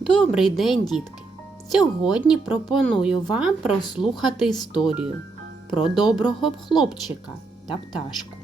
Добрий день, дітки! Сьогодні пропоную вам прослухати історію про доброго хлопчика та пташку.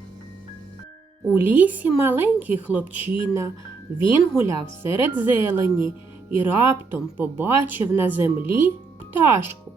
У лісі маленький хлопчина, він гуляв серед зелені і раптом побачив на землі пташку,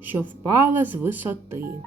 що впала з висоти.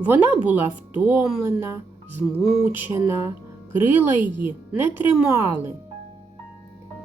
Вона була втомлена, змучена, крила її не тримали.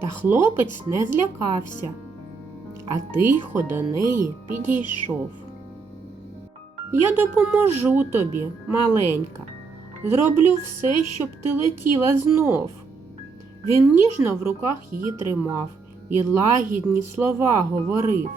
Та хлопець не злякався, а тихо до неї підійшов. Я допоможу тобі, маленька, зроблю все, щоб ти летіла знов. Він ніжно в руках її тримав і лагідні слова говорив.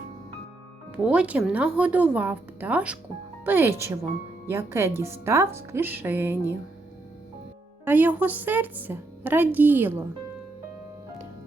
Потім нагодував пташку печивом, яке дістав з кишені. А його серце раділо.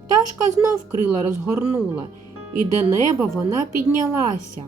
Пташка знов крила розгорнула, і до неба вона піднялася.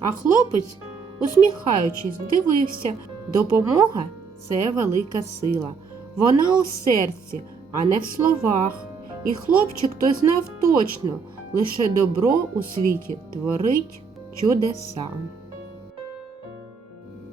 А хлопець, усміхаючись, дивився, допомога це велика сила. Вона у серці, а не в словах. І хлопчик той знав точно, лише добро у світі творить чудеса.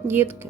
Дітки,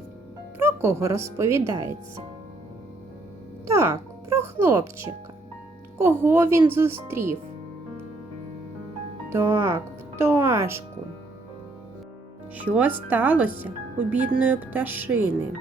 про кого розповідається? Так, про хлопчика. Кого він зустрів? Так, пташку. Що сталося у бідної пташини?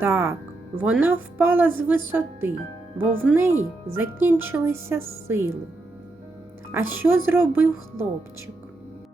Так, вона впала з висоти, бо в неї закінчилися сили. А що зробив хлопчик?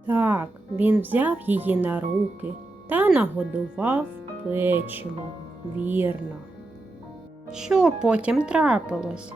Так, він взяв її на руки та нагодував печивом. Вірно. Що потім трапилось?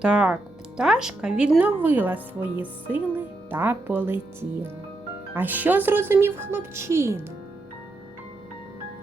Так, пташка відновила свої сили та полетіла. А що зрозумів хлопчина?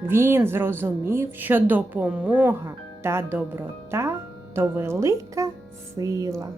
Він зрозумів, що допомога та доброта то велика сила.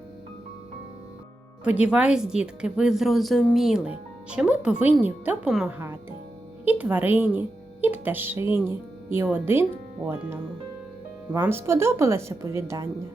Сподіваюсь, дітки, ви зрозуміли, що ми повинні допомагати і тварині, і пташині, і один одному. Вам сподобалось оповідання?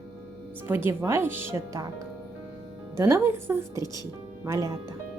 Сподіваюсь, що так. До нових зустрічей, малята!